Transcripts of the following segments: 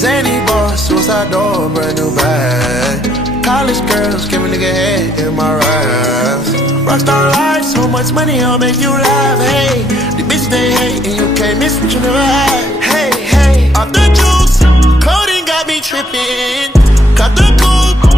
Zany boss, suicide door, brand new bag. College girls, give a nigga head in my raps. Rockstar life, so much money, I'll make you laugh. Hey, the bitch they hate, and you can't miss what you never had. Hey, hey, off the juice, clothing got me tripping. Cut the coupe,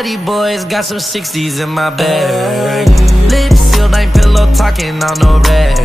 Addy boys got some 60s in my bag. Lips sealed, ain't pillow talking on no rag.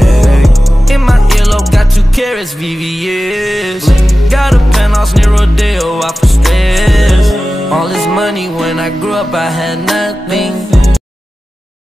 In my earlobe, got two carats, VVS. Got a penthouse near Rodeo, out oh, for stress. All this money when I grew up, I had nothing.